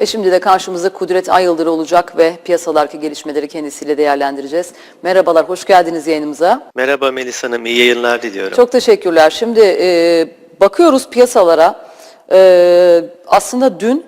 Ve şimdi de karşımızda Kudret Ayıldır olacak ve piyasalardaki gelişmeleri kendisiyle değerlendireceğiz. Merhabalar, hoş geldiniz yayınımıza. Merhaba Melis Hanım, iyi yayınlar diliyorum. Çok teşekkürler. Şimdi e, bakıyoruz piyasalara. E, aslında dün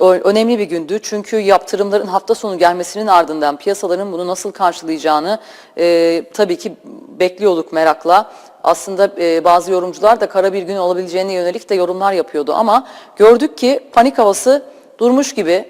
önemli bir gündü. Çünkü yaptırımların hafta sonu gelmesinin ardından piyasaların bunu nasıl karşılayacağını e, tabii ki bekliyorduk merakla. Aslında e, bazı yorumcular da kara bir gün olabileceğine yönelik de yorumlar yapıyordu. Ama gördük ki panik havası durmuş gibi.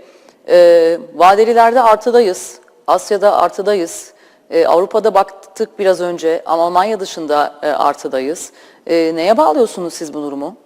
E, vadelilerde artıdayız. Asya'da artıdayız. E, Avrupa'da baktık biraz önce ama Almanya dışında e, artıdayız. E, neye bağlıyorsunuz siz bu durumu?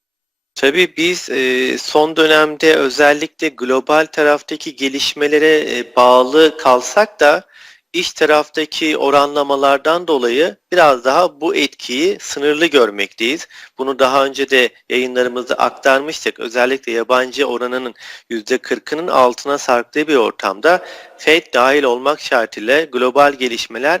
Tabii biz e, son dönemde özellikle global taraftaki gelişmelere e, bağlı kalsak da iç taraftaki oranlamalardan dolayı biraz daha bu etkiyi sınırlı görmekteyiz. Bunu daha önce de yayınlarımızda aktarmıştık. Özellikle yabancı oranının %40'ının altına sarktığı bir ortamda Fed dahil olmak şartıyla global gelişmeler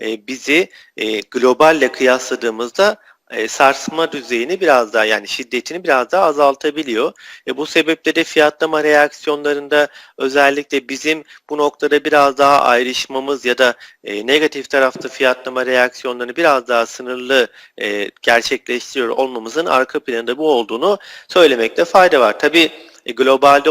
e, bizi e, globalle kıyasladığımızda e, sarsma düzeyini biraz daha yani şiddetini biraz daha azaltabiliyor. E, bu sebeple de fiyatlama reaksiyonlarında özellikle bizim bu noktada biraz daha ayrışmamız ya da e, negatif tarafta fiyatlama reaksiyonlarını biraz daha sınırlı e, gerçekleştiriyor olmamızın arka planında bu olduğunu söylemekte fayda var. Tabii e, globalde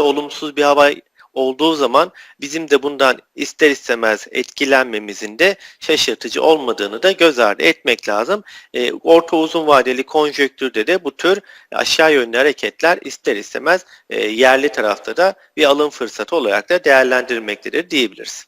olumsuz bir hava olduğu zaman bizim de bundan ister istemez etkilenmemizin de şaşırtıcı olmadığını da göz ardı etmek lazım. E, orta uzun vadeli konjöktürde de bu tür aşağı yönlü hareketler ister istemez e, yerli tarafta da bir alım fırsatı olarak da değerlendirilmektedir diyebiliriz.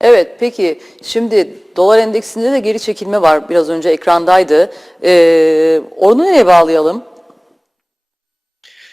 Evet peki şimdi dolar endeksinde de geri çekilme var biraz önce ekrandaydı. E, onu neye bağlayalım?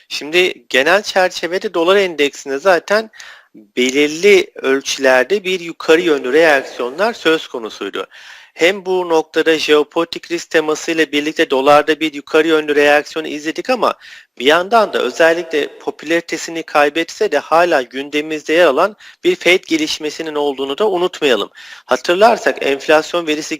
Şimdi genel çerçevede dolar endeksinde zaten belirli ölçülerde bir yukarı yönlü reaksiyonlar söz konusuydu. Hem bu noktada jeopolitik risk temasıyla birlikte dolarda bir yukarı yönlü reaksiyonu izledik ama bir yandan da özellikle popülaritesini kaybetse de hala gündemimizde yer alan bir Fed gelişmesinin olduğunu da unutmayalım. Hatırlarsak enflasyon verisi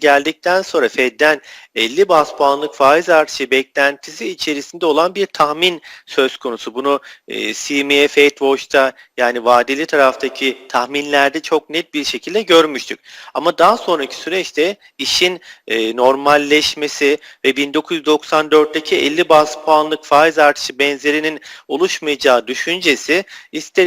geldikten sonra Fed'den 50 bas puanlık faiz artışı beklentisi içerisinde olan bir tahmin söz konusu. Bunu e, CME Fed Watch'ta yani vadeli taraftaki tahminlerde çok net bir şekilde görmüştük. Ama daha sonraki süreçte işin e, normalleşmesi ve 1994'teki 50 bas puanlık faiz artışı benzerinin oluşmayacağı düşüncesi ister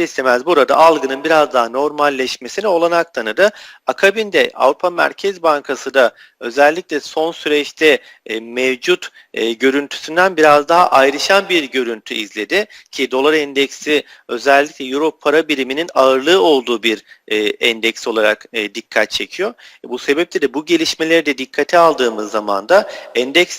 istemez burada algının biraz daha normalleşmesine olanak tanıdı. Akabinde Avrupa Merkez Bankası da özellikle son süreçte e, mevcut e, görüntüsünden biraz daha ayrışan bir görüntü izledi ki dolar endeksi özellikle euro para biriminin ağırlığı olduğu bir e, endeks olarak e, dikkat çekiyor. E, bu sebeple de bu gelişmeleri de dikkate aldığımız zaman da endeks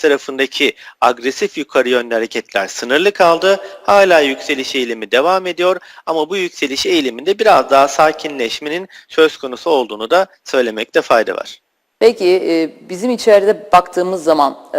tarafındaki agresif yukarı yönlü hareketler sınırlı kaldı. Hala yükseliş eğilimi devam ediyor ama bu yükseliş eğiliminde biraz daha sakinleşmenin söz konusu olduğunu da söylemekte fayda var. Peki e, bizim içeride baktığımız zaman e,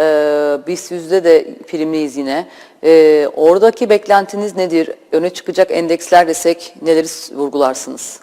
BIST yüzde de primliyiz yine. E, oradaki beklentiniz nedir? Öne çıkacak endeksler desek neleri vurgularsınız?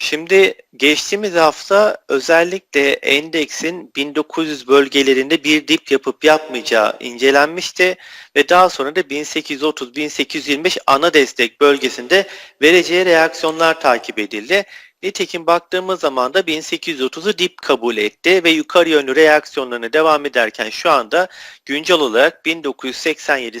Şimdi geçtiğimiz hafta özellikle endeksin 1900 bölgelerinde bir dip yapıp yapmayacağı incelenmişti ve daha sonra da 1830-1825 ana destek bölgesinde vereceği reaksiyonlar takip edildi. Nitekim baktığımız zaman da 1830'u dip kabul etti ve yukarı yönlü reaksiyonlarına devam ederken şu anda güncel olarak 1987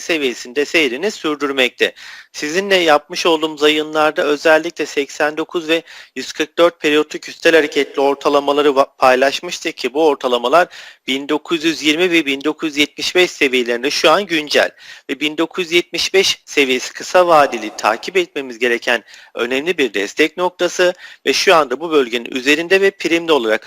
seviyesinde seyrini sürdürmekte. Sizinle yapmış olduğumuz yayınlarda özellikle 89 ve 144 periyodik üstel hareketli ortalamaları paylaşmıştık ki bu ortalamalar 1920 ve 1975 seviyelerinde şu an güncel ve 1975 seviyesi kısa vadeli takip etmemiz gereken önemli bir destek noktası ve şu anda bu bölgenin üzerinde ve primli olarak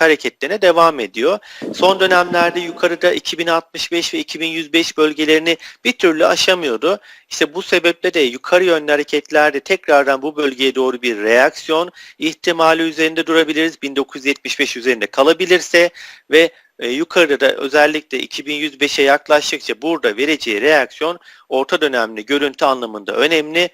hareketlerine devam ediyor. Son dönemlerde yukarıda 2065 ve 2105 bölgelerini bir türlü aşamıyordu. İşte bu sebeple de yukarı yönlü hareketlerde tekrardan bu bölgeye doğru bir reaksiyon ihtimali üzerinde durabiliriz. 1975 üzerinde kalabilirse ve e, yukarıda da özellikle 2105'e yaklaştıkça burada vereceği reaksiyon orta dönemli görüntü anlamında önemli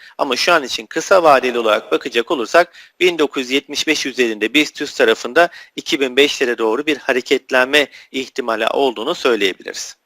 ama şu an için kısa vadeli olarak bakacak olursak 1975 üzerinde BIST 100 tarafında 2005'lere doğru bir hareketlenme ihtimali olduğunu söyleyebiliriz.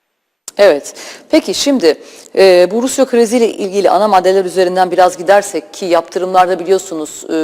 Evet. Peki şimdi e, bu Rusya kriziyle ilgili ana maddeler üzerinden biraz gidersek ki yaptırımlarda biliyorsunuz e,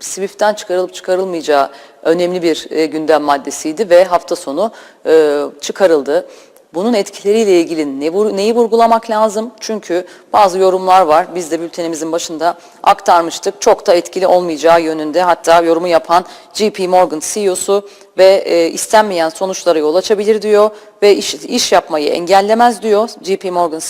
SWIFT'ten çıkarılıp çıkarılmayacağı önemli bir e, gündem maddesiydi ve hafta sonu e, çıkarıldı. Bunun etkileriyle ilgili ne, neyi vurgulamak lazım? Çünkü bazı yorumlar var. Biz de bültenimizin başında aktarmıştık. Çok da etkili olmayacağı yönünde. Hatta yorumu yapan JP Morgan CEO'su ve e, istenmeyen sonuçlara yol açabilir diyor ve iş, iş yapmayı engellemez diyor JP Morgan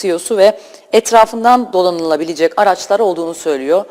CEO'su ve etrafından dolanılabilecek araçlar olduğunu söylüyor.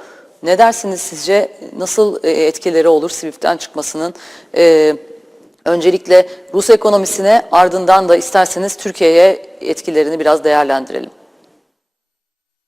Ne dersiniz sizce nasıl e, etkileri olur SWIFT'ten çıkmasının? E, öncelikle Rus ekonomisine ardından da isterseniz Türkiye'ye etkilerini biraz değerlendirelim.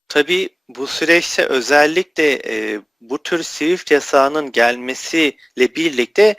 Tabii bu süreçte özellikle e, bu tür Swift yasağının gelmesiyle birlikte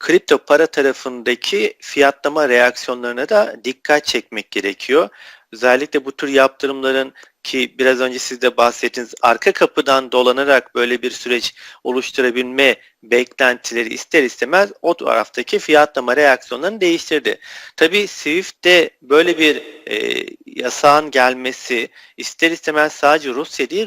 kripto para tarafındaki fiyatlama reaksiyonlarına da dikkat çekmek gerekiyor. Özellikle bu tür yaptırımların ki biraz önce siz de bahsettiğiniz arka kapıdan dolanarak böyle bir süreç oluşturabilme beklentileri ister istemez o taraftaki fiyatlama reaksiyonlarını değiştirdi. Tabii Swift'te böyle bir e, yasağın gelmesi ister istemez sadece Rusya değil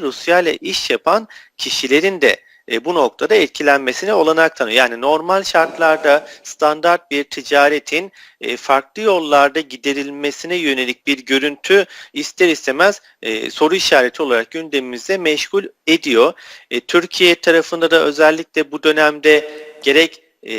Rusya ile iş yapan kişilerin de e, bu noktada etkilenmesine olanak tanıyor. Yani normal şartlarda standart bir ticaretin e, farklı yollarda giderilmesine yönelik bir görüntü ister istemez e, soru işareti olarak gündemimizde meşgul ediyor. E, Türkiye tarafında da özellikle bu dönemde gerek e,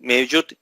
mevcut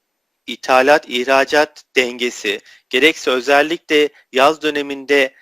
ithalat ihracat dengesi gerekse özellikle yaz döneminde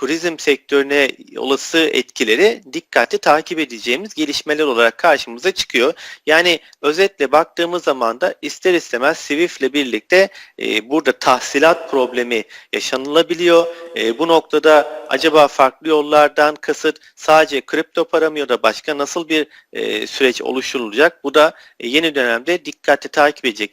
turizm sektörüne olası etkileri dikkatli takip edeceğimiz gelişmeler olarak karşımıza çıkıyor. Yani özetle baktığımız zaman da ister istemez Swift ile birlikte e, burada tahsilat problemi yaşanılabiliyor. E, bu noktada acaba farklı yollardan kasıt sadece kripto para mı ya da başka nasıl bir e, süreç oluşturulacak? Bu da e, yeni dönemde dikkatli takip edecek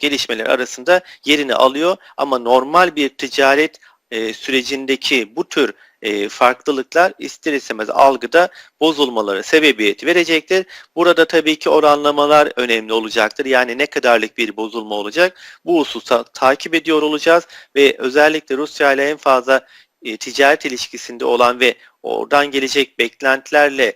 gelişmeler arasında yerini alıyor ama normal bir ticaret e, sürecindeki bu tür e, farklılıklar ister istemez algıda bozulmaları sebebiyet verecektir. Burada tabii ki oranlamalar önemli olacaktır. Yani ne kadarlık bir bozulma olacak bu hususa takip ediyor olacağız ve özellikle Rusya ile en fazla e, ticaret ilişkisinde olan ve oradan gelecek beklentilerle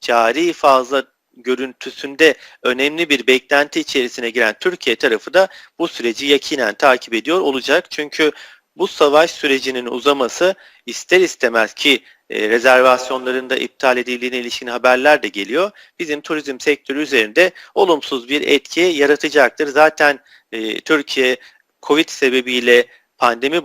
cari fazla görüntüsünde önemli bir beklenti içerisine giren Türkiye tarafı da bu süreci yakinen takip ediyor olacak. Çünkü bu savaş sürecinin uzaması ister istemez ki e, rezervasyonlarında iptal edildiğine ilişkin haberler de geliyor. Bizim turizm sektörü üzerinde olumsuz bir etki yaratacaktır. Zaten e, Türkiye Covid sebebiyle pandemi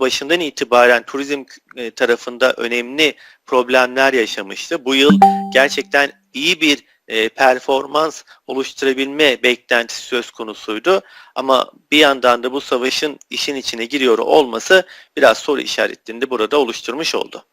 başından itibaren turizm e, tarafında önemli problemler yaşamıştı. Bu yıl gerçekten iyi bir e, performans oluşturabilme beklentisi söz konusuydu. Ama bir yandan da bu savaşın işin içine giriyor olması biraz soru işaretlerini burada oluşturmuş oldu.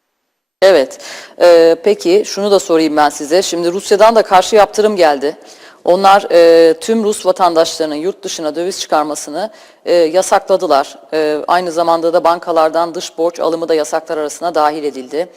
Evet. Ee, peki şunu da sorayım ben size. Şimdi Rusya'dan da karşı yaptırım geldi. Onlar e, tüm Rus vatandaşlarının yurt dışına döviz çıkarmasını e, yasakladılar. E, aynı zamanda da bankalardan dış borç alımı da yasaklar arasına dahil edildi.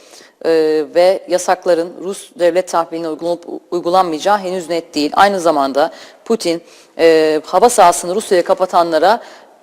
E, ve yasakların Rus devlet tahviline uygulanıp uygulanmayacağı henüz net değil. Aynı zamanda Putin e, hava sahasını Rusya'ya kapatanlara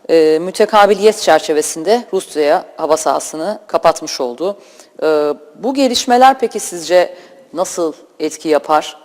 e, mütekabiliyet çerçevesinde Rusya'ya hava sahasını kapatmış oldu. E, bu gelişmeler peki sizce nasıl etki yapar?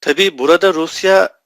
Tabii burada Rusya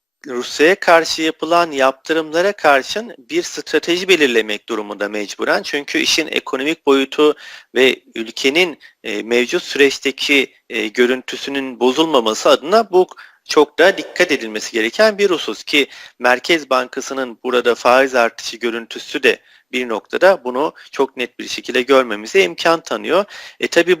Rusya'ya karşı yapılan yaptırımlara karşın bir strateji belirlemek durumunda mecburen. Çünkü işin ekonomik boyutu ve ülkenin e, mevcut süreçteki e, görüntüsünün bozulmaması adına bu çok da dikkat edilmesi gereken bir husus ki Merkez Bankası'nın burada faiz artışı görüntüsü de bir noktada bunu çok net bir şekilde görmemize imkan tanıyor. E tabi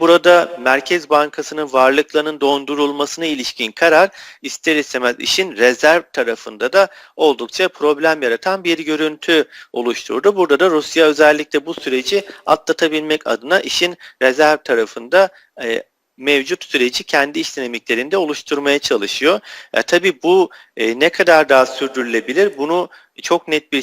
burada Merkez Bankası'nın varlıklarının dondurulmasına ilişkin karar ister istemez işin rezerv tarafında da oldukça problem yaratan bir görüntü oluşturdu. Burada da Rusya özellikle bu süreci atlatabilmek adına işin rezerv tarafında e, mevcut süreci kendi iş dinamiklerinde oluşturmaya çalışıyor. E, tabii bu e, ne kadar daha sürdürülebilir bunu çok net bir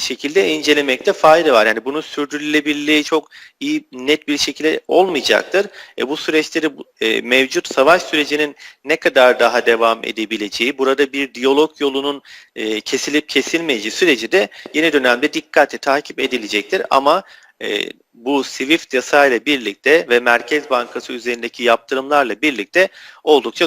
şekilde incelemekte fayda var. Yani bunun sürdürülebilirliği çok iyi net bir şekilde olmayacaktır. E, bu süreçleri e, mevcut savaş sürecinin ne kadar daha devam edebileceği, burada bir diyalog yolunun e, kesilip kesilmeyeceği süreci de yeni dönemde dikkatle takip edilecektir. Ama e, bu SWIFT yasayla birlikte ve Merkez Bankası üzerindeki yaptırımlarla birlikte oldukça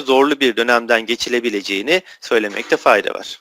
zorlu bir dönemden geçilebileceğini söylemekte fayda var.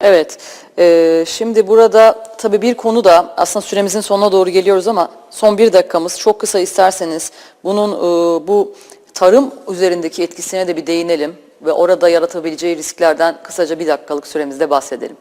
Evet, e, şimdi burada tabii bir konu da aslında süremizin sonuna doğru geliyoruz ama son bir dakikamız çok kısa isterseniz bunun e, bu tarım üzerindeki etkisine de bir değinelim ve orada yaratabileceği risklerden kısaca bir dakikalık süremizde bahsedelim.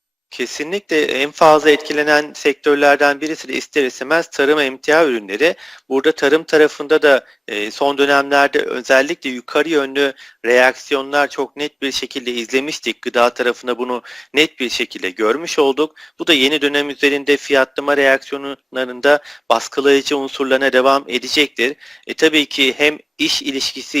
Kesinlikle en fazla etkilenen sektörlerden birisi de ister istemez tarım emtia ürünleri. Burada tarım tarafında da e, son dönemlerde özellikle yukarı yönlü reaksiyonlar çok net bir şekilde izlemiştik. Gıda tarafında bunu net bir şekilde görmüş olduk. Bu da yeni dönem üzerinde fiyatlama reaksiyonlarında baskılayıcı unsurlarına devam edecektir. E, tabii ki hem iş ilişkisi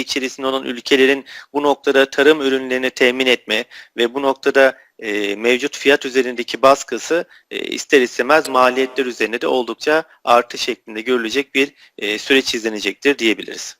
içerisinde olan ülkelerin bu noktada tarım ürünlerini temin etme ve bu noktada e, mevcut fiyat üzerindeki baskısı e, ister istemez maliyetler üzerine de oldukça artı şeklinde görülecek bir e, süreç izlenecektir diyebiliriz.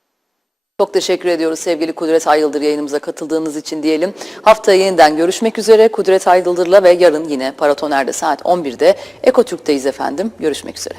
Çok teşekkür ediyoruz sevgili Kudret Aydıldır yayınımıza katıldığınız için diyelim. Haftaya yeniden görüşmek üzere Kudret Aydıldır'la ve yarın yine Paratoner'de saat 11'de Ekotürk'teyiz efendim. Görüşmek üzere.